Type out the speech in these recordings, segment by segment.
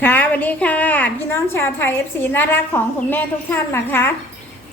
ค่ะสวัสดีค่ะ พี่น้องชาวไทย FC น่ารักของคุณแม่ทุกท่านนะคะ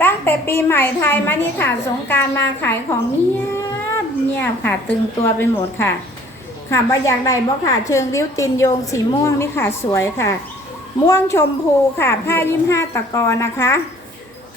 ตั้งแต่ปีใหม่ไทยมานี่ค่ะสงการมาขายของเงียบเงียบค่ะ ตึงตัวไปหมดค่ะ ค่ะบอยากได้บ่ค่ะ เชิงริ้วตินโยงสีม่วงนี่ค่ะสวยค่ะ ม่วงชมพูค่ะผ้ายิ้มห้าตะกอนะคะ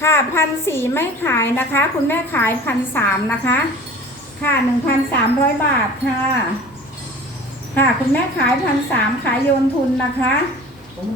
ค่ะพันสี่ไม่ขายนะคะ คุณแม่ขายพันสามนะคะ ค่ะหนึ่งพันสามร้อยบาทค่ะ ค่ะ คุณแม่ขายพันสามขายโยนทุนนะคะ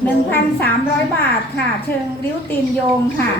หนึ่งพันสามร้อยบาทค่ะ เชิงริ้วตีนโยงค่ะ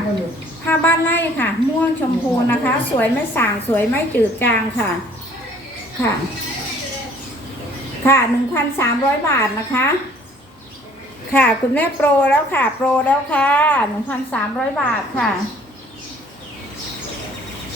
ผ้าบ้านไร่ค่ะ ม่วงชมพูนะคะ สวยไม่สางสวยไม่จืดจางค่ะ ค่ะ ค่ะหนึ่งพันสามร้อยบาทนะคะ ค่ะ คุณแม่โปรแล้วค่ะ โปรแล้วค่ะหนึ่งพันสามร้อยบาทค่ะ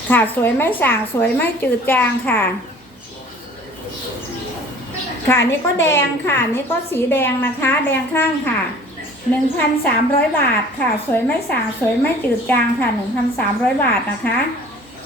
ค่ะสวยไม่สางสวยไม่จืดจางค่ะ ค่ะนี่ก็แดงค่ะ นี่ก็สีแดงนะคะ แดงข้างค่ะหนึ่งพันสามร้อยบาทค่ะ สวยไม่สางสวยไม่จืดจางค่ะหนึ่งพันสามร้อยบาทนะคะ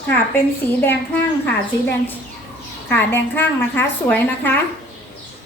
ค่ะเป็นสีแดงข้างค่ะ สีแดงค่ะแดงข้างนะคะ สวยนะคะ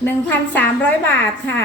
หนึ่งพันสามร้อยบาทค่ะ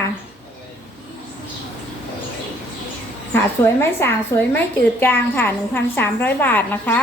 ค่ะสวยไม่สางสวยไม่จืดจางค่ะหนึ่งพันสามร้อยบาทนะคะ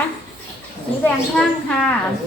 สีแดงข้างค่ะ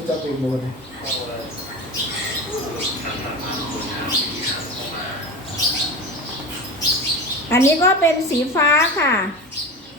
จะเป็นโมด อันนี้ก็เป็นสีฟ้าค่ะ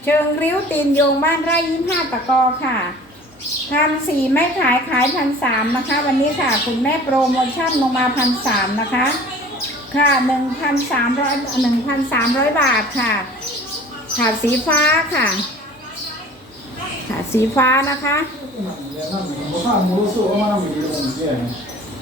เชิงริ้วตีนโยงบ้านไร่ยิ้มห้าตะกอค่ะพันสี่ไม่ขายขายพันสามนะคะ วันนี้ค่ะ คุณแม่โปรโมชั่นลงมาพันสามนะคะ ค่ะหนึ่งพันสามร้อยหนึ่งพันสามร้อยบาทค่ะค่ะสีฟ้าค่ะ ค่ะสีฟ้านะคะ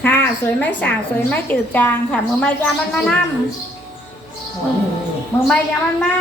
ค่ะสวยไม่สางสวยไม่จืดจางค่ะมือไม้ยามันมานั่ม มือไม้ยามันมา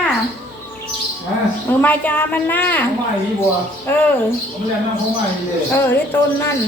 นะมือไม้จามันหน้าเขาไม่ดีบัวเออ ผมเรียนนั่งเขาไม่ดีเลยเออที่ต้นนั่น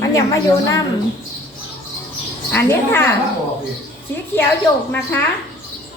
มันยังมาอยู่น้ำอันนี้ค่ะ สีเขียวโยกนะคะ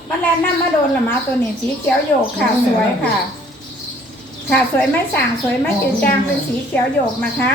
มันแลนน้ำมาโดนละมาตัวนี้สีเขียวโยกค่ะสวยค่ะ ค่ะสวยไม่ส่างสวยไม่จืดจางเป็นสีเขียวโยกนะคะ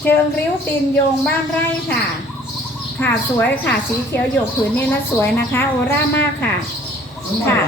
เชิงริ้วตีนโยงบ้านไร่ค่ะ ค่ะสวยค่ะสีเขียวโยกผืนนี้นะสวยนะคะ โอร่ามากค่ะ ค่ะ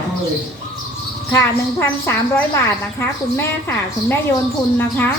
ค่ะหนึ่งพันสามร้อยบาทนะคะ คุณแม่ค่ะ คุณแม่โยนทุนนะคะ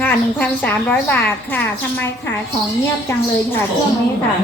ค่ะหนึ่งพันสามร้อยบาทค่ะทำไมขายของเงียบจังเลยค่ะช่วงนี้ค่ะ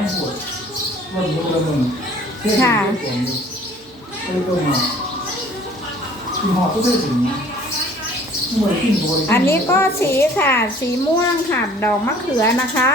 ค่ะไปตรงมาที่หอก็ได้ถึงเมื่อขึ้นบัวอันนี้ก็สีค่ะ สีม่วงค่ะ ดอกมะเขือนะคะ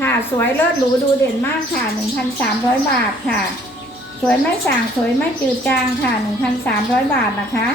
ค่ะ สวยเลิศหรูดูเด่นมากค่ะหนึ่งพันสามร้อยบาทค่ะ สวยไม่ส่างสวยไม่จืดจางค่ะหนึ่งพันสามร้อยบาทนะคะ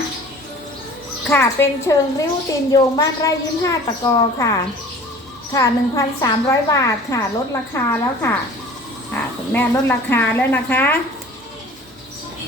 ค่ะเป็นเชิงริ้วตีนโยงบ้านไร่ยิ้มห้าตะกอค่ะ ค่ะหนึ่งพันสามร้อยบาทค่ะ ลดราคาแล้วค่ะ ค่ะคุณแม่ลดราคาแล้วนะคะ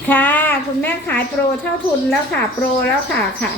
ค่ะคุณแม่ขายโปรเท่าทุนแล้วค่ะ โปรแล้วค่ะค่ะ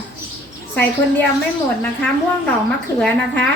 ใส่คนเดียวไม่หมดนะคะ ม่วงดอกมะเขือนะคะ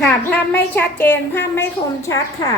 ค่ะภาพไม่ชัดเจนภาพไม่คมชัดค่ะ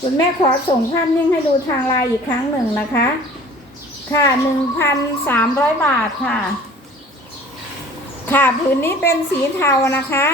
คุณแม่ขอส่งภาพนิ่งให้ดูทางไลน์อีกครั้งหนึ่งนะคะ ค่ะหนึ่งพันสามร้อยบาทค่ะ ค่ะผืนนี้เป็นสีเทานะคะ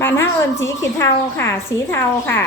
บานห้าเอิญสีขีดเทาค่ะ สีเทาค่ะ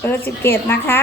เบอร์สิบเกตนะคะ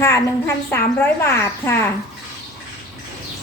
ค่ะหนึ่งพันสามร้อยบาทค่ะ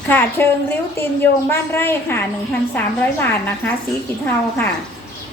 ค่ะเชิงริ้วตีนโยงบ้านไร่ค่ะหนึ่งพันสามร้อยบาทนะคะ สีกีดเทาค่ะ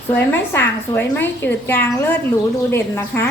สวยไม่ส่างสวยไม่จืดจางเลิศหรูดูเด่นนะคะ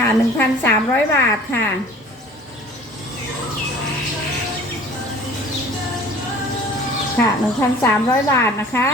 ค่ะหนึ่งพันสามร้อยบาทค่ะ ค่ะหนึ่งพันสามร้อยบาทนะคะ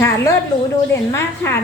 ค่ะ เลิศหรูดูเด่นมากค่ะ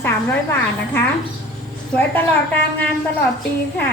1,300 บาทนะคะ สวยตลอดการงานตลอดปีค่ะ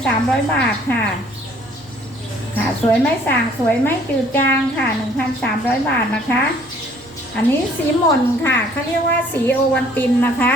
1,300 บาทค่ะค่ะ สวยไม่สาง สวยไม่จืดจางค่ะ 1,300 บาทนะคะ อันนี้สีหม่นค่ะเขาเรียกว่าสีโอวันตินนะคะ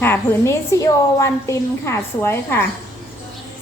ค่ะผืนนี้สีโอวันตินค่ะสวยค่ะ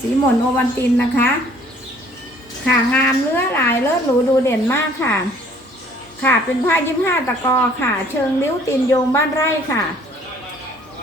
สีหม่นโอวันตินนะคะ ค่ะงามเนื้อลายเลิศหรูดูเด่นมากค่ะ ค่ะเป็นผ้ายี่ห้าตะกอค่ะ เชิงริ้วตีนโยงบ้านไร่ค่ะ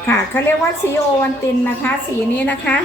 ค่ะเขาเรียกว่าสีโอวันตินนะคะ สีนี้นะคะ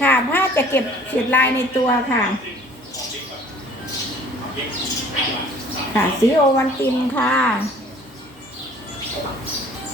ค่ะผ้าจะเก็บเฉียดลายในตัวค่ะ ค่ะสีโอวันตินค่ะ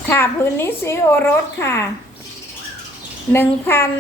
ค่ะพื้นนี้สีโอรสค่ะหนึ่งพัน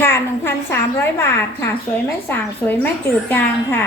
ค่ะหนึ่งพันสามร้อยบาทค่ะ สวยไม่ส่างสวยไม่จืดจางค่ะ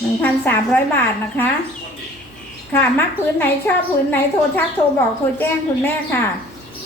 หนึ่งพันสามร้อยบาทนะคะ ค่ะมักพื้นไหนชอบพื้นไหนโทรทักโทรบอกโทรแจ้งคุณแม่ค่ะ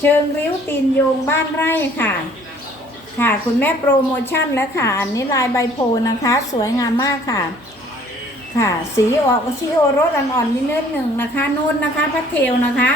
เชิงริ้วตีนโยงบ้านไร่ค่ะค่ะคุณแม่โปรโมชั่นแล้วค่ะอันนี้ลายใบโพนะคะ สวยงามมากค่ะ ค่ะ สีออกสีโอรสอ่อนๆนิดนิดหนึ่งนะคะนู่นนะคะพัทเทลนะคะ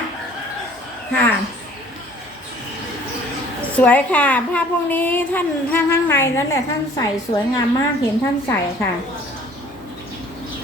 ค่ะ สวยค่ะ ผ้าพวกนี้ท่านท่านข้างในนั่นแหละท่านใส่สวยงามมากเห็นท่านใส่ค่ะ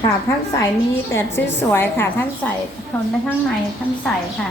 ค่ะท่านใส่มีแต่สวยๆค่ะ ท่านใส่ทนได้ข้างในท่านใส่ค่ะ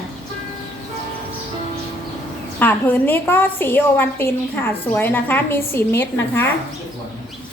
อ่าผืนนี้ก็สีโอวันตินค่ะสวยนะคะ มีสีเม็ดนะคะ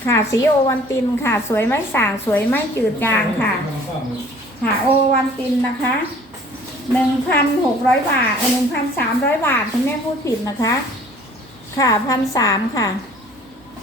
ค่ะสีโอวันตินค่ะ สวยไม่สางสวยไม่จืดจางค่ะ ค่ะโอวันตินนะคะหนึ่งพันหกร้อยบาทหนึ่งพันสามร้อยบาทคุณแม่พูดผิดนะคะ ค่ะพันสามค่ะ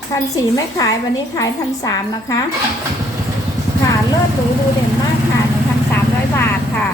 พันสี่ไม่ขายวันนี้ขายพันสามนะคะ ค่ะเลิศหรูดูเด่นมากค่ะหนึ่งพันสามร้อยบาทค่ะ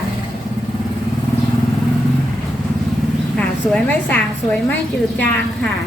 ค่ะสวยไม่สางสวยไม่จืดจางค่ะ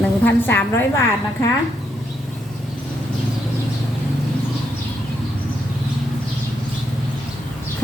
หนึ่งพันสามร้อยบาทนะคะ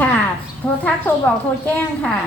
ค่ะ โทรทักโทรบอกโทรแจ้งค่ะ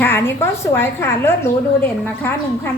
ค่ะนี่ก็สวยค่ะเลิศหรูดูเด่นนะคะ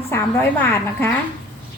1,300 บาทนะคะ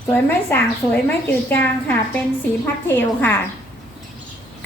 สวยไม่สางสวยไม่จืดจางค่ะ เป็นสีพัดเทลค่ะ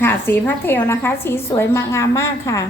ค่ะสีพัดเทลนะคะ สีสวยมางามมากค่ะ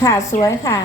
ค่ะสวยค่ะ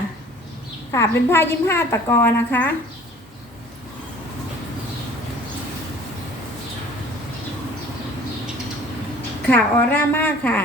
ค่ะเป็นผ้ายิ้มห้าตะกอนะคะ ค่ะออร่ามากค่ะ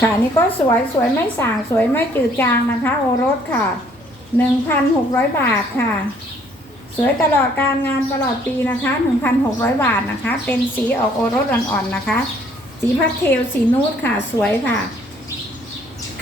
ค่ะนี่ก็สวยสวยไม่ส่างสวยไม่จืดจางนะคะ โอรสค่ะหนึ่งพันหกร้อยบาทค่ะ สวยตลอดการงานตลอดปีนะคะหนึ่งพันหกร้อยบาทนะคะ เป็นสีออกโอรสอ่อนๆนะคะ สีพัดเทลสีนูดค่ะสวยค่ะ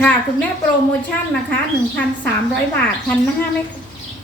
ค่ะคุณแม่โปรโมชั่นนะคะหนึ่งพันสามร้อยบาทพันห้าไม่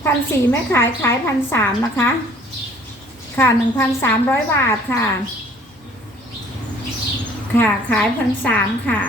พันสี่ไม่ขายขายพันสามนะคะ ค่ะหนึ่งพันสามร้อยบาทค่ะ ค่ะขายพันสามค่ะ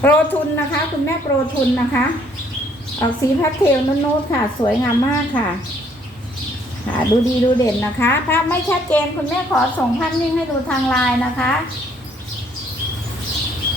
โปรทุนนะคะ คุณแม่โปรทุนนะคะ ออกสีพัดเทลนุ่นๆค่ะ สวยงามมากค่ะ ค่ะ ดูดีดูเด่นนะคะภาพไม่ชัดเจนคุณแม่ขอส่งภาพนิ่งให้ดูทางไลน์นะคะ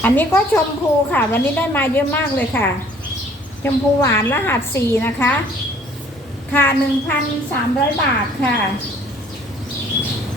อันนี้ก็ชมพูค่ะ วันนี้ได้มาเยอะมากเลยค่ะ ชมพูหวานรหัสสี่นะคะ ค่ะหนึ่งพันสามร้อยบาทค่ะ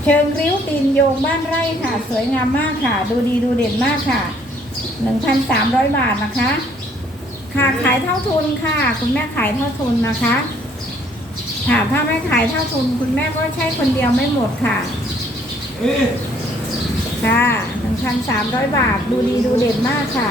เชิงริ้วตีนโยงบ้านไร่ค่ะ สวยงามมากค่ะ ดูดีดูเด่นมากค่ะหนึ่งพันสามร้อยบาทนะคะ ค่ะขายเท่าทุนค่ะ คุณแม่ขายเท่าทุนนะคะค่ะถ้าไม่ขายเท่าทุนคุณแม่ก็ใช้คนเดียวไม่หมดค่ะค่ะหนึ่งพันสามร้อยบาทดูดีดูเด่นมากค่ะ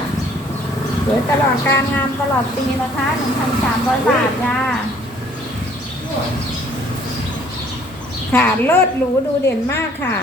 สวยตลอดการงานตลอดปีนะคะหนึ่งพันสามร้อยบาทค่ะค่ะเลิศหรูดูเด่นมากค่ะ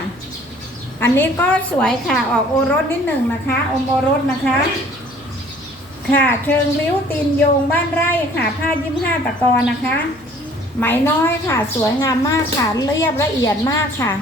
อันนี้ก็สวยค่ะออกโอรสนิดหนึ่งนะคะ อมโอรสนะคะ ค่ะ เชิงริ้วตีนโยงบ้านไร่ค่ะ ผ้ายิ้มห้าตะกอนะคะ ไหมน้อยค่ะ สวยงามมากค่ะ เรียบละเอียดมากค่ะ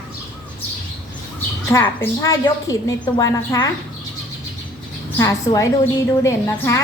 ค่ะ เป็นผ้ายกขีดในตัวนะคะ ค่ะ สวยดูดีดูเด่นนะคะ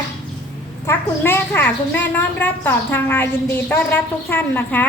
ทักคุณแม่ค่ะ คุณแม่น้อมรับตอบทางไลน์ยินดีต้อนรับทุกท่านนะคะ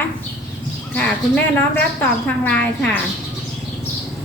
ค่ะ คุณแม่น้อมรับตอบทางไลน์ค่ะ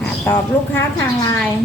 ค่ะ ตอบลูกค้าทางไลน์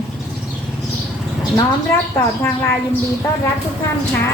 น้อมรับตอบทางไลน์ยินดีต้อนรับทุกท่านค่ะ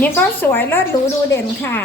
นี่ก็สวยเลิศหรูดูเด่นค่ะ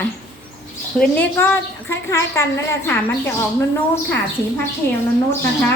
พื้นนี้ก็คล้าย ๆ กันนั่นแหละค่ะ มันจะออกนุ่นๆค่ะ สีพัดเทลนุ่นๆนะคะ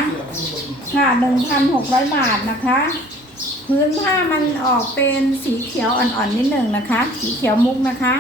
ค่ะหนึ่งพันหกร้อยบาทนะคะ พื้นผ้ามันออกเป็นสีเขียวอ่อนๆนิดหนึ่งนะคะ สีเขียวมุกนะคะ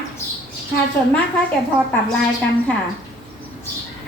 ค่ะส่วนมากก็จะพอตัดลายกันค่ะ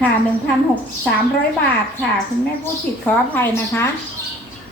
ค่ะหนึ่งพันหกสามร้อยบาทค่ะ คุณแม่พูดผิดขออภัยนะคะ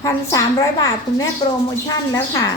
พันสามร้อยบาทคุณแม่โปรโมชั่นแล้วค่ะ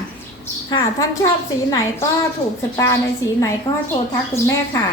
ค่ะท่านชอบสีไหนก็ถูกสตาร์ในสีไหนก็โทรทักคุณแม่ค่ะ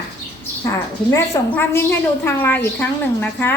ค่ะคุณแม่ส่งภาพนิ่งให้ดูทางไลน์อีกครั้งหนึ่งนะคะ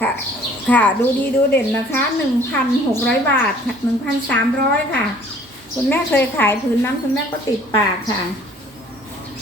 ค่ะค่ะดูดีดูเด่นนะคะหนึ่งพันหกร้อยบาทหนึ่งพันสามร้อยค่ะ คุณแม่เคยขายผืนน้ำคุณแม่ก็ติดปากค่ะ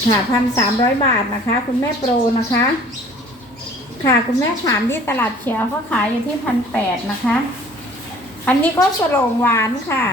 ค่ะพันสามร้อยบาทนะคะ คุณแม่โปรนะคะ ค่ะคุณแม่ถามที่ตลาดเขียวก็ขายอยู่ที่พันแปดนะคะ อันนี้ก็สโลงหวานค่ะ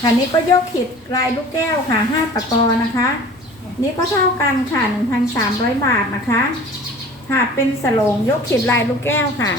ค่ะนี้ก็ยกขิดลายลูกแก้วค่ะห้าตะกอนะคะ นี่ก็เท่ากันค่ะหนึ่งพันสามร้อยบาทนะคะค่ะเป็นสโลงยกขิดลายลูกแก้วค่ะ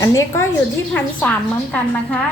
อันนี้ก็อยู่ที่พันสามเหมือนกันนะคะ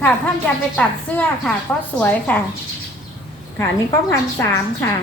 ค่ะท่านจะไปตัดเสื้อค่ะ ก็สวยค่ะ ค่ะนี่ก็พันสามค่ะ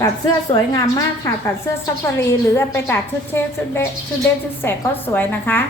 ตัดเสื้อสวยงามมากค่ะ ตัดเสื้อซัฟฟารี หรือไปตัดชุดเชฟชุดเดชุดเดชุดแสกก็สวยนะคะ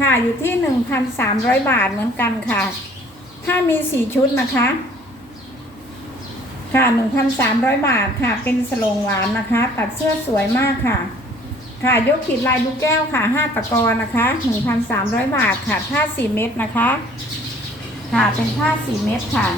ค่ะอยู่ที่หนึ่งพันสามร้อยบาทเหมือนกันค่ะ ถ้ามีสี่ชุดนะคะ ค่ะหนึ่งพันสามร้อยบาทค่ะ เป็นสโลงหวานนะคะ ตัดเสื้อสวยมากค่ะ ค่ะยกขีดลายลูกแก้วค่ะห้าตะกอนนะคะหนึ่งพันสามร้อยบาทค่ะผ้าสี่เม็ดนะคะ ค่ะเป็นผ้าสี่เม็ดค่ะ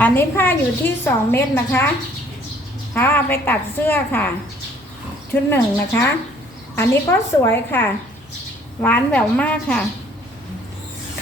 อันนี้ผ้าอยู่ที่สองเม็ดนะคะผ้าเอาไปตัดเสื้อค่ะ ชุดหนึ่งนะคะ อันนี้ก็สวยค่ะ หวานแหววมากค่ะ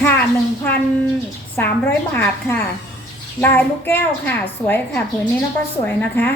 ค่ะหนึ่งพันสามร้อยบาทค่ะ ลายลูกแก้วค่ะ สวยค่ะผืนนี้แล้วก็สวยนะคะ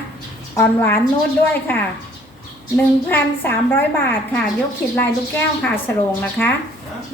อ่อนหวานนูดด้วยค่ะ หนึ่งพันสามร้อยบาทค่ะ ยกขีดลายลูกแก้วค่ะสโลงนะคะ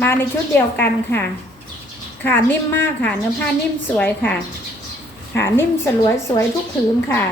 มาในชุดเดียวกันค่ะ ค่ะนิ่มมากค่ะ เนื้อผ้านิ่มสวยค่ะ ค่ะนิ่มสลวยสวยทุกผืนค่ะ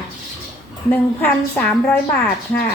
หนึ่งพันสามร้อยบาทค่ะ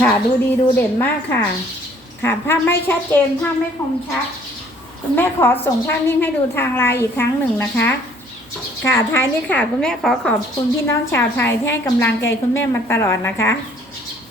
ค่ะดูดีดูเด่นมากค่ะ ค่ะภาพไม่ชัดเจนภาพไม่คมชัดคุณแม่ขอส่งภาพนิ่งให้ดูทางไลน์อีกครั้งหนึ่งนะคะ ค่ะท้ายนี้ค่ะ คุณแม่ขอขอบคุณพี่น้องชาวไทยที่ให้กำลังใจคุณแม่มาตลอดนะคะ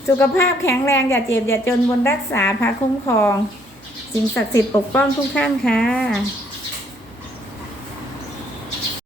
สุขภาพแข็งแรงอย่าเจ็บอย่าจนบนรักษาพาคุ้มครอง สิ่งศักดิ์สิทธิ์ปกป้องทุกท่านค่ะ